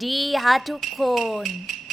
ดีฮะทุกคน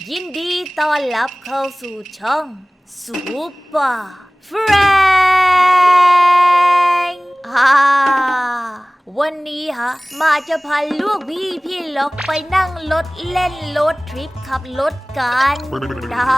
ยินดีต้อนรับเข้าสู่ช่องซูเปอร์เฟรนอ่าวันนี้ฮะ มาจะพาลูกพี่พี่ล็อกไปนั่งรถเล่นรถทริปขับรถกันนะ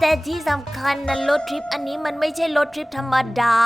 แต่ที่สำคัญนะรถทริปอันนี้มันไม่ใช่รถทริปธรรมดา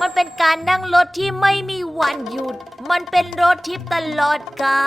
มันเป็นการนั่งรถที่ไม่มีวันหยุด มันเป็นรถทริปตลอดกา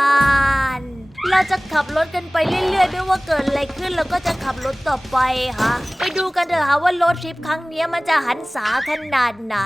ล เราจะขับรถกันไปเรื่อยๆไม่ว่าเกิดอะไรขึ้นเราก็จะขับรถต่อไปฮะ ไปดูกันเถอะฮะว่ารถทริปครั้งเนี้ยมันจะหันษาขนาดไหน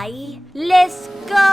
let's go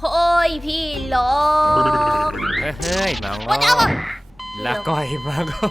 โอ้ยพี่ล็อกเฮ้ยมาว่าจะงเอาละก้อยมาก็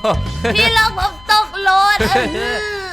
พี่ล็อกผมตกรถเออเออ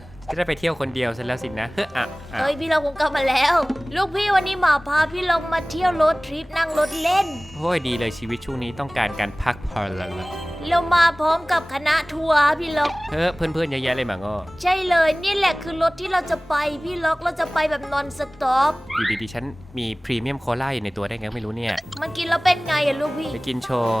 จะได้ไปเที่ยวคนเดียวซะแล้วสินะเฮ้ยอะอะเฮ้ยพี่ล็อกผมกลับมาแล้ว ลูกพี่วันนี้มาพาพี่ล็อกมาเที่ยวรถทริปนั่งรถเล่น โอ้ยดีเลยชีวิตช่วงนี้ต้องการการพักผ่อนแล้วล่ะเรามาพร้อมกับคณะทัวร์พี่ล็อก เฮ้ยเพื่อนๆเยอะแยะเลยมาก็ใช่เลยนี่แหละคือรถที่เราจะไปพี่ล็อกเราจะไปแบบนอนสต็อปอยู่ดีๆฉันมีพรีเมียมโคลาอยู่ในตัวได้ไงไม่รู้เนี่ยมันกินแล้วเป็นไงอะลูกพี่ ไปกินโชว์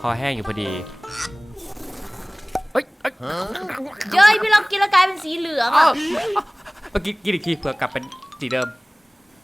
คอแห้งอยู่พอดี เฮ้ยเอ้ยเย้ยพี่ล็อกกินแล้วกลายเป็นสีเหลืองอ้าอะวเมื่อกี้กินอีกทีเผื่อกลับเป็นสีเดิม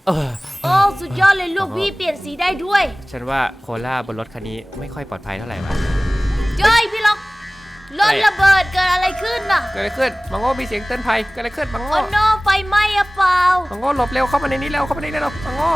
เออ โอ้สุดยอดเลยลูกพี่เปลี่ยนสีได้ด้วยฉันว่าโคลาบนรถคันนี้ไม่ค่อยปลอดภัยเท่าไหร่วะเย้ยพี่ล็อกรถอะไรอะระเบิดเกิดอะไรขึ้นน่ะเกิดอะไรขึ้นมังโง่มีเสียงเตือนภัยเกิดอะไรขึ้นมังโอ้โง่โนไฟไหม้อะเปล่า มังโง่หลบเร็วเข้ามาในนี้เร็วเข้ามาในนี้เร็วมังโง่อ๋อ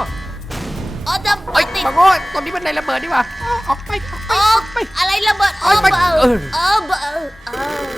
จะเอ้ยติดมังโง่ตรงนี้เป็นในระเบิดดีกว่าอ้าวออกไปออกไปโอ้ออกไป อะไรระเบิดโอ๊โอ้ยไปเบอเออเออเบอเออเออ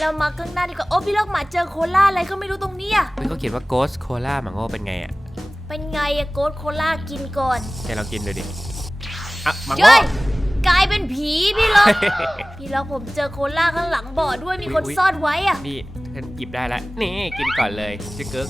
เรามาข้างหน้าดีกว่า โอ้พี่ล็อกหมาเจอโคล่าอะไรก็ไม่รู้ตรงเนี้ยเฮ้ยเขาเขียนว่า Ghost Cola มังโง่เป็นไงอะเป็นไงอะโกดโคล่ากินก่อนแกลองกินดูดิอะมังโง่ เย้ยกลายเป็นผีพี่ล็อก พี่ล็อกผมเจอโคล่าข้างหลังบ่อด้วยมีคนอุ๊ย ซ่อนไว้อะ นี่ฉันหยิบได้แล้วนี่กินก่อนเลยจะกึก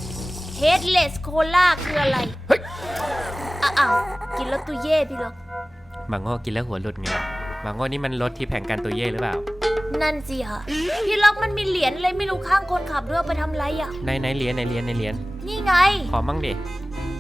Headless Cola คืออะไร เฮ้ย อะอ้าวกินแล้วตุเย่พี่ล็อกมังโง่กินแล้วหัวหลุดไงมังโง่นี่มันรถที่แผงกันตัวเย่หรือเปล่า นั่นสิฮะพี่ล็อกมันมีเหรียญอะไรไม่รู้ข้างคนขับด้วยเอาไปทำไรอะในในเหรียญในเหรียญในเหรียญนี่ไง ขอมั่งดิ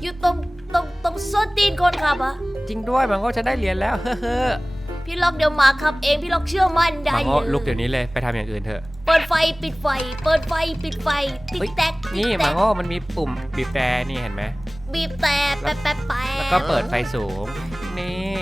อยู่ตรงตรงตรงส้นตีนคนขับอะจริงด้วยมังโง่จะได้เหรียญแล้ว เฮ้อ พี่ล็อกเดี๋ยวหมาขับเองพี่ล็อกเชื่อมั่นได้มังเลโง่ยลุกเดี๋ยวนี้เลยไปทำอย่างอื่นเถอะ เปิดไฟปิดไฟ เปิดไฟปิดไฟ ติ๊เฮ้กย แต๊กนี่ติ๊กมัแต๊งกโง่มันมีปุ่มบีบแต่นี่เห็นไหม บีบแต่แป๊ะแป๊ะแป๊ะแล้วก็เปิดไฟสูง นี่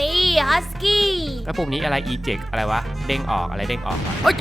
นี่ฮัสกี้แล้วปุ่มนี้อะไร eject อะไรวะ เด้งออกอะไรเด้งออกวะเฮ้ย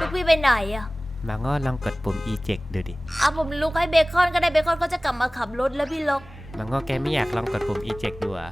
ลูกพี่ไปไหนอะมังโง่ลองกดปุ่ม eject ดูดิอะผมลุกให้เบคอนก็ได้เบคอนก็จะกลับมาขับรถแล้วพี่ล็อก มังโง่แกไม่อยากลองกดปุ่ม eject ดูอะ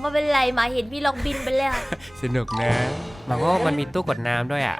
ไมาเป็นไรหมาเห็นพี่ล็อกบินไปแล้ว สนุกนะมังโง่มันมีตู้กดน้ำด้วยอะ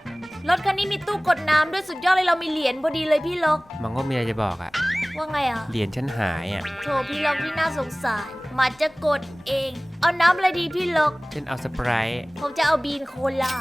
รถคันนี้มีตู้กดน้ำด้วยสุดยอดเลยเรามีเหรียญพอดีเลยพี่ล็อกมังโง่มีอะไรจะบอกอะว่าไงอะเหรียญฉันหายอะโถพี่ล็อกที่น่าสงสารหมาจะกดเอง เอาน้ำอะไรดีพี่ล็อก ฉันเอาสไปรท์ผมจะเอาบีนโคลา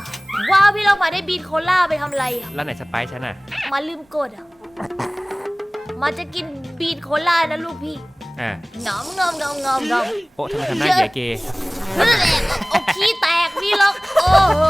ว้าวพี่ล็อกหมาได้บีนโคลาไปทำอะไรอะแล้วไหนสไปรท์ฉันอะหมาลืมกดอะหมาจะกินบีนโคลานะลูกพี่ อะงอมงอมงอมงอมงอมโอ้ทำไมทำหน้าเยอะเก๋เก นั่นแหละโอ้ขี้แตกพี่ล็อกโอ้โห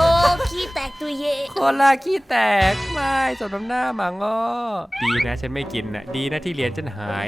ขี้แตกตัวเย่โคลาขี้แตกไม่สมน้ำหน้ามังโง่ดีนะฉันไม่กินน่ะดีนะที่เหรียญฉันหาย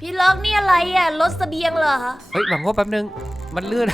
พี่ล็อกนี่อะไรอะรถเสบียงเหรอฮะเฮ้ยมังโง่แป๊บนึงมันเลื่อน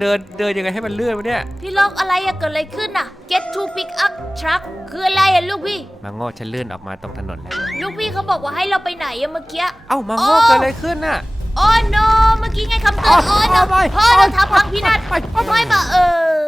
เดินเดินยังไงให้มันเลื่อนวะเนี่ย พี่ล็อกอะไรอะเกิดอะไรขึ้นอะ Get to pick up truck คืออะไรอะลูกพี่ มังโง่ฉันเลื่อนออกมาตรงถนนแล้ว ลูกพี่เขาบอกว่าให้เราไปไหนอะเมื่อกี้ เอ้ามังโง่อ๋อเกิดอะไรขึ้นน่ะ โอ้ no เมื่อกี้ไงคำเตือนอ๋โอ้อ no ไปพ่อไปเราทับพังพินาศไปไปไปไม่มาเออ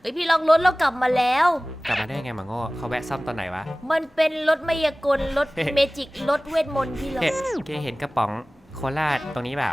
เฮ้ยพี่ล็อกรถเรากลับมาแล้ว กลับมาได้ไงมังโง่เขาแวะซ่อมตอนไหนวะ มันเป็นรถมายากลรถเมจิกรถเวทมนต์พี่ล็อกเฮ้แกเห็นกระป๋องโคลาตรงนี้เปล่า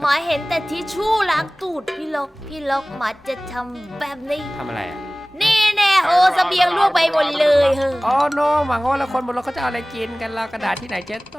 หมาเห็นแต่ทิชชู่ล้างตูดพี่ล็อกพี่ล็อกหมาจะทำแบบนี้ทำอะไรอะนี่แน่ โอ้เสบียงล่วงไปหมดเลยเฮ้ยอ๋อโนมังโง่แล้วคนบนรถเขาจะเอาอะไรกินกันเรากระดาษที่ไหนเจ๊ต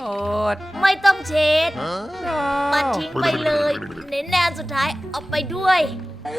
ดไม่ต้องเช็ด No ปัดทิ้งไปเลยเน้นแนนสุดท้ายเอาไปด้วย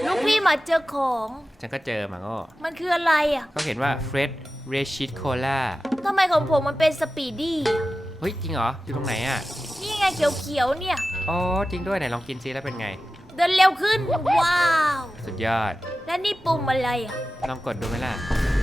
ลูกพี่มาเจอของ ฉันก็เจอมังโง่มันคืออะไรอะเขาเขียนว่า Fred r e s h i t Cola ทำไมของผมมันเป็นสปีดดี้อะเฮ้ยจริงเหรอ อยู่ตรงไหนอะ นี่ไงเขียวๆเนี่ย อ๋อจริงด้วยไหนลองกินซิแล้วเป็นไง เดินเร็วขึ้น ว้าว สุดยอด และนี่ปุ่มอะไรอะลองกดดูไหมล่ะ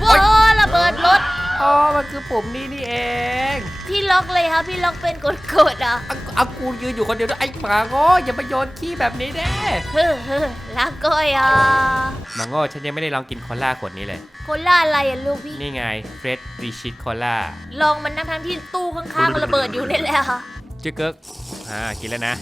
ว้าวระเบิดรถ อ๋อ มันคือปุ่มนี่นี่เอง พี่ล็อกเลยครับพี่ล็อกเป็นกดๆอะเอาเอากูยืนอยู่คนเดียวด้วยไอ้หมาโง่อย่ามาโยนขี้แบบนี้แน่เฮ้อเฮ้อลาก้อยอะหมาโง่ฉันยังไม่ได้ลองกินโคลาขวดนี้เลย โคล่าอะไรอะลูกพี่ นี่ไงเฟรดรีชิตโคลาลองมันทั้งทั้งๆที่ตู้ข้างๆมันระเบิดอยู่นี่แหละค่ะจึ๊กเกิกอ่ากินแล้วนะ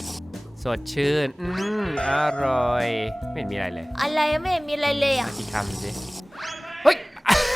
สดชื่น อืม อร่อย ไม่เห็นมีอะไรเลยอะไรไม่เห็นมีอะไรเลยอะมากินคำสิเฮ้ย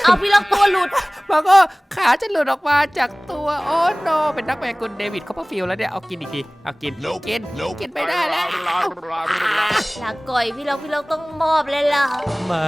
เอาพี่ล็อกตัวหลุดหมาโง่ขาจะหลุดออกมาจากตัว โอ้โน เป็นนักแมกุลเดวิดเขาพอฟิลแล้วเนี่ย เอากินอีกที เอากิน กิน กินไม่ได้แล้วลาก่อยพี่ล็อกพี่ล็อกต้องมอบเลยล่ะ ไมา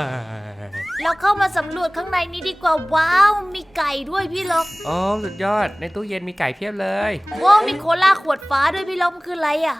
เราเข้ามาสำรวจข้างในนี้ดีกว่าว้าว มีไก่ด้วยพี่ล็อกโอ้สุดยอด ในตู้เย็นมีไก่เพียบเลย ว้าวมีโคล่าขวดฟ้าด้วยพี่ล็อกมันคืออะไรอะ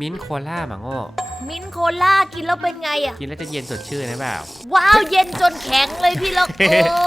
มิ้นท์โคล่าหมาโง่มิ้นท์โคล่ากินแล้วเป็นไงอะกินแล้วจะเย็นสดชื่นนะเปล่า ว้าวเย็นจนแข็งเลยพี่ล็อกโอ้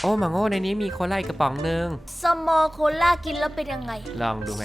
โอ้หมาโง่ในนี้มีโคล่าอีกกระป๋องหนึง สมอโคล่ากินแล้วเป็นยังไง ลองดูไหม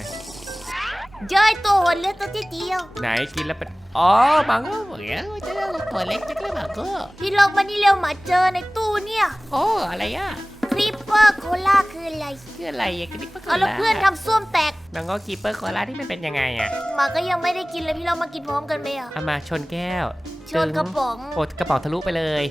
เย้ยตัวหัวเล็กตัวเดียวไหนกินแล้วเป็นอ๋อหมาโง่เหมือนจะได้ตัวเล็กจังเลยหมาโง่พี่ล็อกมานี่เร็วมาเจอในตู้เนี่ย โอ้อะไรอะ คลิปเปอร์โคล่าคืออะไรคืออะไรอะกินนี่ปะเอาแล้วเพื่อนทำส้วมแตกหมาโง่กีเปอร์โคล่าที่มันเป็นยังไงอะหมาก็ยังไม่ได้กินเลยพี่ล็อกมากินพร้อมกันไหมอะเอามาชนแก้วชนกระป๋องโอ้กระป๋องทะลุไปเลย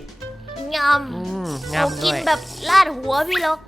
งอืมำงามโอ้กิด้นวยแบบลาดหัวพี่ล็อก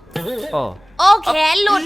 โอ้ โอ้แขนหลุด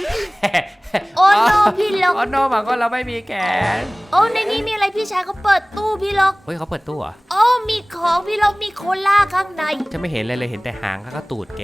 โอ้โนพี่ล็อกโอ้โนหมาโง่เราไม่มีแขน โอ้ในนี้มีอะไรพี่ชายเขาเปิดตู้พี่ล็อก เฮ้ยเขาเปิดตู้เหรอโอ้มีของพี่ล็อกมีโคล่าข้างในจะไม่เห็นเลยเลยเห็นแต่หางแล้วก็ตูดแก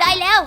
ได้แล้ว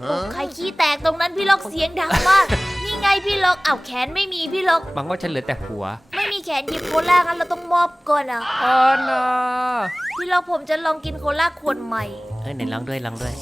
โอ้ใครขี้แตกตรงนั้นพี่ล็อกเสียงดังมาก นี่ไงพี่ล็อกอ้าวแขนไม่มีพี่ล็อกหมาโง่ฉันเหลือแต่หัวไม่มีแขนหยิบโคล่างั้นเราต้องมอบก่อนอะโอ้โนพี่ล็อกผมจะลองกินโคล่าขวดใหม่ เอ้ยไหนลองด้วยลองด้วย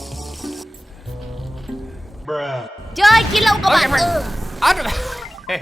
เจ้ยกินแล้วอุกกาบาตเอ้ยเอออ๋อ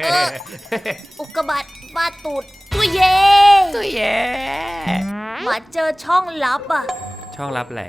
เออ อุกกาบาตฟาดตูดตัวเย่ตัวแย่หมาเจอช่องลับอะ ช่องรับอะไร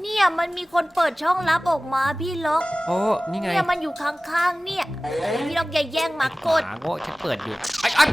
เนี่ยมันมีคนเปิดช่องลับออกมาพี่ล็อก โอ้นี่ไงเนี่ยมันอยู่ข้างๆเนี่ยเอ้ยพี่ล็อกอย่าแย่งหมากดหมาโง่ฉันเปิดอยู่ไอ้อัน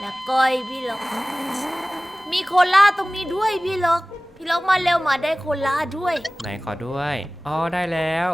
แล้วก้อยพี่ล็อก มีโคล่าตรงนี้ด้วยพี่ล็อก พี่ล็อกมาเร็วมาได้โคล่าด้วย ไหนขอด้วยอ๋อได้แล้ว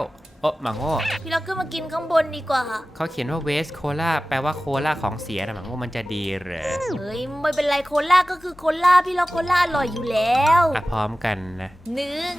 โอ้หมาโง่พี่ล็อกขึ้นมากินข้างบนดีกว่าเขาเขียนว่าเวสโคลาแปลว่าโคลาของเสียนะหมาโง่มันจะดีเหรอเฮ้ยไม่เป็นไรโคล่าก็คือโคล่าพี่ล็อกโคล่าอร่อยอยู่แล้วอะพร้อมกันนะหนึ่ง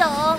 สอง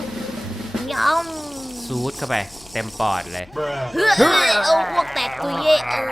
งำซูดเข้าไป เต็มปอดเลยเฮ้อเออเอาพวกแตกตัวเย่เออ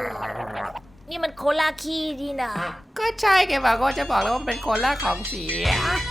นี่มันโคล่าขี้ดีนะ ก็ใช่ไงหมาโง่จะบอกแล้วว่ามันเป็นโคลาของเสีย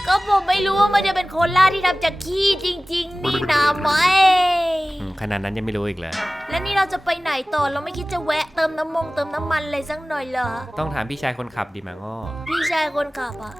ก็ผมไม่รู้ว่ามันจะเป็นโคล่าที่ทำจากขี้จริง ๆ นี่นะไหมอืม ขนาดนั้นยังไม่รู้อีกเลย แล้วนี่เราจะไปไหนต่อเราไม่คิดจะแวะเติมน้ำมงเติมน้ำมันเลยสักหน่อยเหรอ ต้องถามพี่ชายคนขับดิหมาโง่พี่ชายคนขับอะ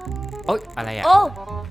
โอ๊ยอะไรอะ โอ้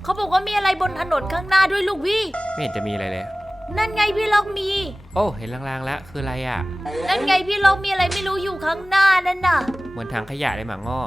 เขาบอกว่ามีอะไรบนถนนข้างหน้าด้วยลูกพี่ ไม่เห็นจะมีอะไรเลย นั่นไงพี่ล็อกมี โอ้เห็นลางๆแล้วคืออะไรอะ นั่นไงพี่ล็อกมีอะไรไม่รู้อยู่ข้างหน้านั่นน่ะ เหมือนถังขยะเลยหมาโง่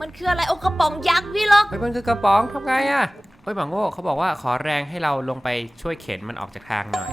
มันคืออะไรโอ้กระป๋องยักษ์พี่ล็อก เฮ้ยมันคือกระป๋องทำไงอะเฮ้ยหมาโง่เขาบอกว่าขอแรงให้เราลงไปช่วยเข็นมันออกจากทางหน่อย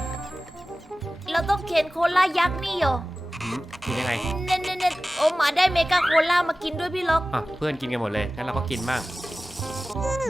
เราต้องเข็นโคล่ายักษ์นี่เหรอหืมกินยังไงเน่นเน่นเน่นโอ้หมาได้เมกาโคล่ามากินด้วยพี่ล็อก อะเพื่อนกินกันหมดเลยงั้นเราก็กินบ้าง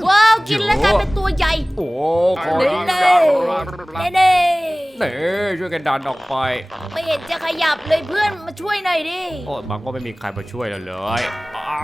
ว้าว กินแล้วกลายเป็นตัวใหญ่โอ้เน่เน่เน่เน่เน่ช่วยกันดันออกไปไม่เห็นจะขยับเลยเพื่อนมาช่วยหน่อยดิ โอ้มันก็ไม่มีใครมาช่วยเราเลยอ่า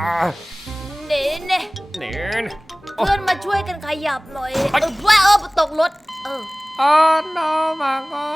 เน่เน่เน่นเพื่อนมาช่วยกันขยับหน่อย เออว้าเออตกรถ เออ อ๋อน้องมังก็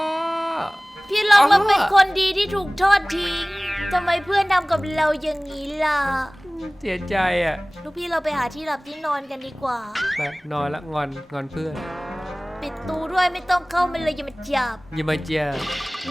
พี่ล็อกอ๋อเราเป็นคนดีที่ถูกทอดทิ้งทำไมเพื่อนทำกับเราอย่างนี้ล่ะ เสียใจอะ ลูกพี่เราไปหาที่หลับที่นอนกันดีกว่าไปนอนละงอนงอนเพื่อน ปิดตูด้วยไม่ต้องเข้ามาเลยอย่ามาจับ อยิมาเจีย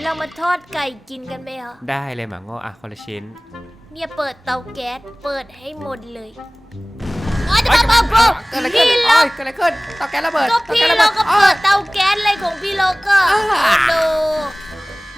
เรามาทอดไก่กินกันไหมคะ ได้เลยหมาโง่อะคนละชิ้น เนี่ยเปิดเตาแก๊สเปิดให้หมดเลย อ๋อจะมาบอกเกิดอะไรขึ้นพี่โอ้ล็อกยเกิดอะไรขึ้นเตาแก๊สระเบิดก็เตาพี่แก๊สระล็เบิอกดก็อ้อ เปิดเตาแก๊สอะไรของพี่ล็อกก็อ่าโอ้โห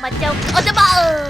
มาเจ้าเอาจะมาเออ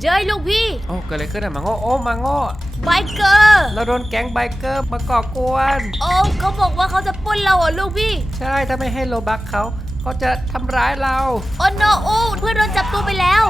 เจ้ยลูกพี่โอ้เกิดอะไรขึ้นอะหมาโง่โอ้หมาโง่ไบเกอร์ เราโดนแก๊งไบเกอร์มาก่อกวน โอ้เขาบอกว่าเขาจะปล้นเราเหรอลูกพี่ ใช่ถ้าไม่ให้โลบักเขาเขาจะทำร้ายเรา โอ้โนโอ้เพื่อนโดนจับตัวไปแล้ว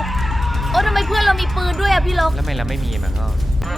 โอ้ทำไมเพื่อนเรามีปืนด้วยอะพี่ล็อกแล้วทำไมเราไม่มีหมาโง่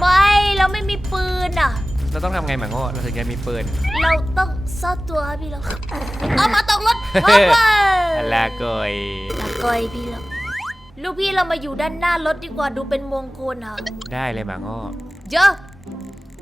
ไม่เราไม่มีปืนอะ เราต้องทำไงหมาโง่เราถึงจะมีปืนเราต้องซ่อนตัวครับพี่ล็อกเอามาตกรถพร้อมเลยลาก่อยลาก่อยพี่ล็อกลูกพี่เรามาอยู่ด้านหน้ารถดีกว่าดูเป็นมงคลค่ะได้เลยหมาโง่เยอะ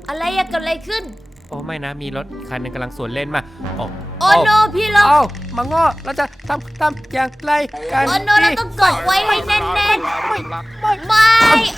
อะไรอะเกิดอะไรขึ้น โอ้ไม่นะมีรถอีกคันหนึงกำลังสวนเล่นมาโอ้ โอ้โนพี่ล็อกเอ้าหมาโง่เราจะทำทำอย่างไรกันโอ้โนเราดีต้องเกาะไว้ให้แน่นๆ ไม่ไม่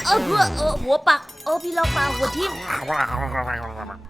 เออเพื่อเออหัวปักโอ้พี่ล็อกมาหัวทิ่ม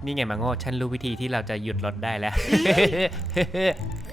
นี่ไงหมาโง่ฉันรู้วิธีที่เราจะหยุดรถได้แล้ว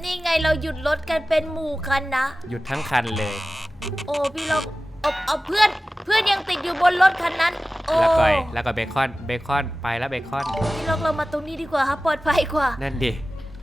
นี่ไงเราหยุดรถกันเป็นหมู่คันนะ หยุดทั้งคันเลย โอ้พี่ล็อกเอาเอาเพื่อนเพื่อนยังติดอยู่บนรถคันนั้น โอ้แล้วก็แล้วก็เบคอนเบคอนไปแล้วเบคอนพี่ล็อกเรามาตรงนี้ดีกว่าครับปลอดภัยกว่า นั่นดิ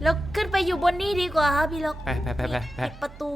แล้วขึ้นไปอยู่บนนี้ดีกว่าครับพี่ล็อกไปไปไปไปไปปิดประตู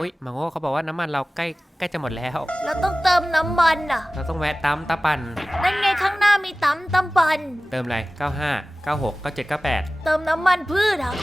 อุ้ยหมาโง่เขาบอกว่าน้ำมันเราใกล้ใกล้จะหมดแล้ว เราต้องเติมน้ำมันอะ เราต้องแวะตำตะปันนั่นไงข้างหน้ามีตำตำปัน เติมอะไร 95 96 97 98 เติมน้ำมันพืชครับ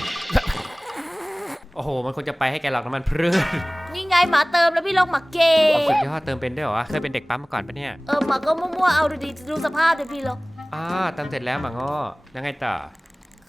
โอ้โห มันคงจะไปให้แกหรอกน้ำมันพืชนี่ไงหมาเติมแล้วพี่ล็อกหมาเกเอาสุดยอดเติมเป็นด้วยเหรอวะเคยเป็นเด็กปั๊มมาก่อนปะเนี่ย เออหมาก็มั่วๆเอาดูดีดูสภาพเดี๋ยวพี่ล็อกอ่าเติมเสร็จแล้วหมาโง่ยังไงต่อ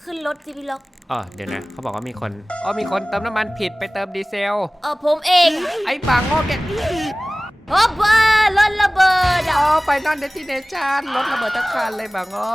ขึ้นรถสิพี่ล็อกอ๋อเดี๋ยวนะ เขาบอกว่ามีคนอ๋อมีคนเติมน้ำมันผิดไปเติมดีเซล เออผมเองไอ้บางโง่แกฮอบบ้ารถระเบิดอ๋อะอไปนอนเดสติเนชันรถระเบิดทั้งคันเลยบางโง่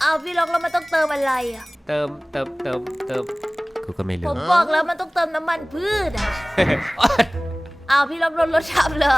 เอาพี่ล็อกแล้วมันต้องเติมอะไรอะเติมเติมเติมเติมกูก็ไม่ผรู้ มบอกแล้วมันต้องเติมน้ำมันพืชอะเอาพี่ล็อกรถรถทับเลย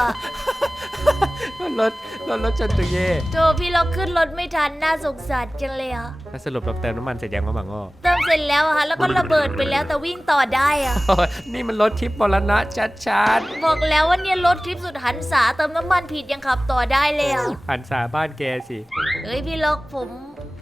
รถ รถรถจนตัวเย่โจพี่ล็อกขึ้นรถไม่ทันน่าสงสารจังเลยอะแล้วสรุปเราเติมน้ำมันเสร็จยังวะบางโง่เติมเสร็จแล้วอะค่ะแล้วก็ระเบิดไปแล้วแต่วิ่งต่อได้อะโอ้ยนี่มันรถทิพย์มรณะชัดบอกแล้วว่าเนี่ยรถทริปสุดหันษาเติมน้ำมันผิดยังขับต่อได้เลยอะๆหันสาบ้านแกสิ เฮ้ยพี่ล็อกผม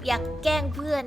อยากแกล้งเพื่อน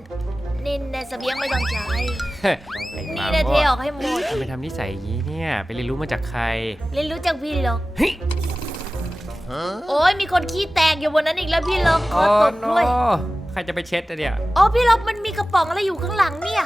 นี่ในเสบียงไม่ต้องใช้ไอ้นี่บางในเทโง่ออกให้หมดทำไมทำนิสัยอย่างนี้เนี่ย ไปเรียนรู้มาจากใคร เรียนรู้จากพี่ล็อกเฮ้ย โอ้ยมีคนขี้แตกอยู่บนนั้นอีกแล้วพี่ล็อกขอตบโนด้วยใครจะไปเช็ดอะเนี่ย โอ้พี่ล็อกมันมีกระป๋องอะไรอยู่ข้างหลังเนี่ย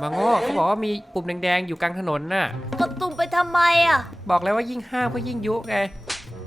บางโง่เขาบอกว่ามีปุ่มแดงๆอยู่กลางถนนน่ะ กดตุ่มไปทำไมอะ บอกแล้วว่ายิ่งห้ามก็ยิ่งยุไง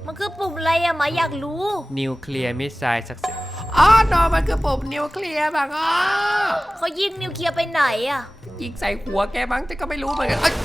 มันคือปุ่มอะไรอะหมาอยากรู้ นิวเคลียร์มิสไซล์สักสิอ๋อโนมันคือปุ่มนิวเคลียร์บางอ้อเขายิงนิวเคลียร์ไปไหนอะ ยิงใส่หัวแกมั้งแต่ก็ไม่รู้เหมือนกันเอ้ย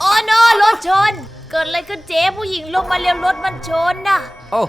โอ้โนรถชน เกิดอะไรขึ้นเจ๊ผู้หญิงลงมาเร็วรถมันชนน่ะ โอ้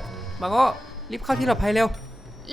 บางโง่รีบเข้าที่หลบภัยเร็ว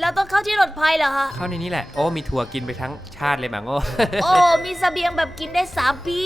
เราต้องเข้าที่รถภัยเหรอคะเข้าในนี้แหละ โอ้มีถั่วกินไปทั้งชาติเลยบางโง่โอ้ มีเสบียงแบบกินได้3ปี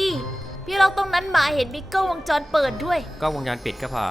พี่ล็อกตรงนั้นหมาเห็นมีกล้องวงจรเปิดด้วยก็วงจรปิดก็พอ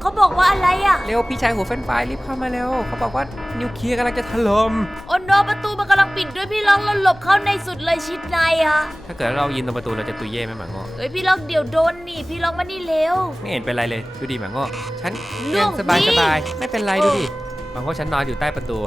เขาบอกว่าอะไรอะเร็วพี่ชายหัวเฟรนช์ฟรายรีบเข้ามาเร็วเขาบอกว่านิวเคลียร์กำลังจะถล่มโอ้โนประตูมันกำลังปิดด้วยพี่ล็อกเราหลบเข้าในสุดเลยชิดในอะถ้าเกิดเรายืนตรงประตูเราจะตุยเย่ไหมหมาโง่เฮ้ยพี่ล็อกเดี๋ยวโดนนี่พี่ล็อกมานี่เร็ว ไม่เห็นเป็นไรเลยดูดิหมาโง่ฉันเรื่ยัองงสบายนี้สบายไม่เป็นไรดูดิหมาโง่ฉันนอนอยู่ใต้ประตู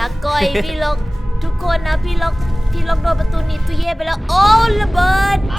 นักก้อยพี่ล็อกทุกคนนะพี่ล็อกพี่ล็อกโดนประตูหนีบตุเย่ไปแล้วโอ้ระเบิดห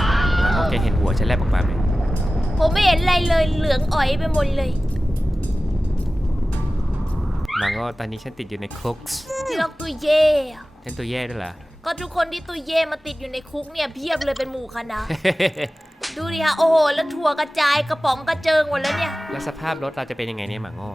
มาโง่แกเห็นหัวฉันแลบออกมาไหม ผมไม่เห็นอะไรเลยเหลืองอ๋อยไปหมดเลยหมาโง่ตอนนี้ฉันติดอยู่ในคุกส์พี่ล็อกตุเย่อะฉันตัวแย่ด้วยเหรอ ก็ทุกคนที่ตุเย่มาติดอยู่ในคุกเนี่ยเพียบเลยเป็นหมู่คณะ ดูดิฮะโอ้โหแล้วถั่วกระจายกระป๋องกระเจิงหมดแล้วเนี่ย แล้วสภาพรถเราจะเป็นยังไงเนี่ยหมาโง่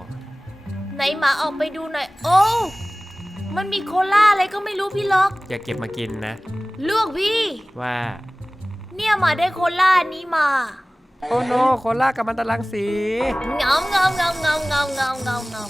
ไหนหมาออกไปดูหน่อย โอ้ มันมีโคล่าอะไรก็ไม่รู้พี่ล็อก อย่าเก็บมากินนะ ลูกพี่ ว่า เนี่ยหมาได้โคล่านี้มา โอ้โนโคล่ากับมันตรังสีเงาเงาเงาเงาเงาเงาเงาเงา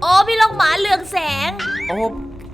โอ้พี่ล็อกหมาเหลืองแสง โอ้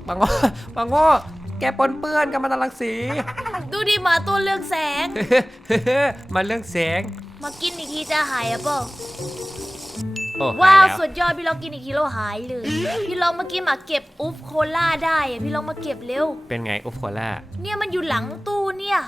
บางโง่บางโง่แกปนเปื้อนกับมันตรังสี ดูดิหมาตัวเหลืองแสง มันเรื่องแสงมากินอีกทีจะหายอะเปล่าโอ้ว้าหายวแล้วสุดยอดพี่ล็อกกินอีกทีแล้วหายเลย พี่ล็อกเมื่อกี้หมาเก็บอุ๊บโคล่าได้อะพี่ล็อกมาเก็บเร็ว เป็นไงอุฟโคล่าเนี่ยมันอยู่หลังตู้เนี่ย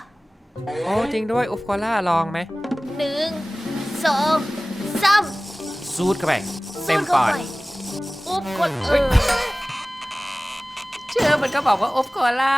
โอ้จริงด้วยอุฟโคล่าลองไหมหนึ่งสองสามซูดเข้าไปเต็มสูดปข้าอดไปอุ๊บคนเออเชื่อมันก็บอกว่าอุฟโคล่า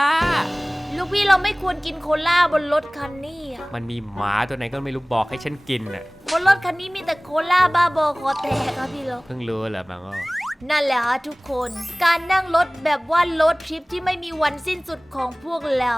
ลูกพี่เราไม่ควรกินโคล่าบนรถคันนี้อะมันมีหมาตัวไหนก็ไม่รู้บอกให้ฉันกินน่ะบนรถคันนี้มีแต่โคล่าบ้าบอคอแตกครับพี่ล็อกเพิ่งรู้เหรอบางโง่นั่นแหละฮะทุกคน การนั่งรถแบบว่ารถทริปที่ไม่มีวันสิ้นสุดของพวกเรา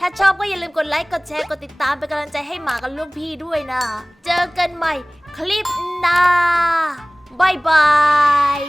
ถ้าชอบก็อย่าลืมกดไลค์ กดแชร์ กดติดตามเป็นกำลังใจให้หมากับลูกพี่ด้วยนะ เจอกันใหม่คลิปหน้าบายบาย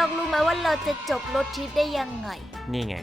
ล็อกรู้ไหมว่าเราจะจบรถทริปได้ยังไง นี่ไง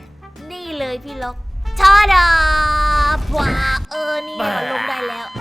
นี่เลยพี่ล็อกชาดาพวาเออนี่ไงมันลงได้แล้ว